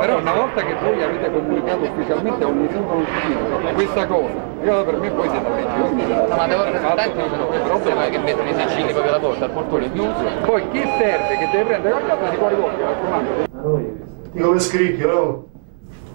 Però una volta che voi avete comunicato ufficialmente a ogni singolo cittadino questa cosa, io per me poi siete peggiori. No, ma devo rappresentare il problema che mettono i sigilli proprio alla porta, al portone chiuso. Poi chi serve che deve prendere la casa si può rivolgere al comando. Ti come scricchio, no?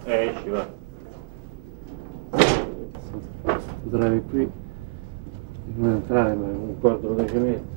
Eh, esci, va. Potrai qui. Non entrare, ma un quarto di cemento.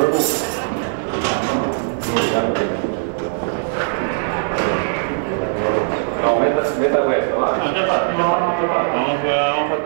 Rebels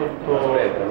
tutto... Aspetta,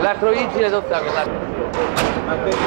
L'altro vigile sotto la Ma perché?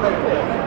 Perché?